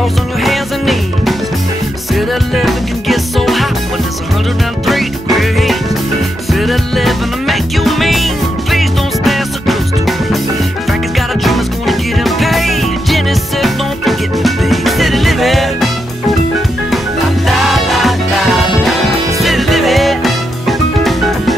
falls on your hands and knees. City living can get so hot when it's 103 degrees. City living to make you mean. Please don't stand so close to me. Frankie's got a dream that's gonna get him paid. Jenny said, don't forget me, babe. City living. La la la la la. City living.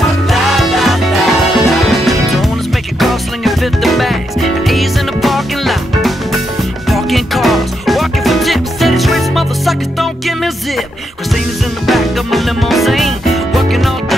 La la la la la. Don't just make it cost slinging 50 bags and ease in the parking lot. Parking cars, me a zip. Christina's in the back of my limousine, working all day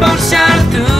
bon sartu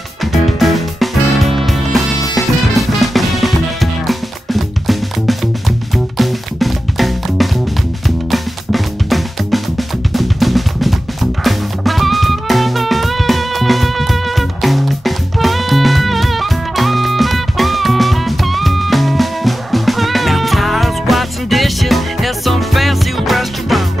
at some fancy restaurant.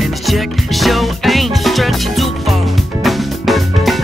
And his check show ain't stretching too far.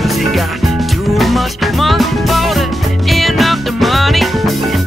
Cause he got too much money for the end of the money.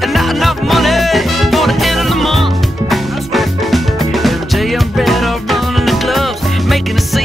And not enough money for the end of the month. That's right. MJ and Red are running the gloves, making a scene.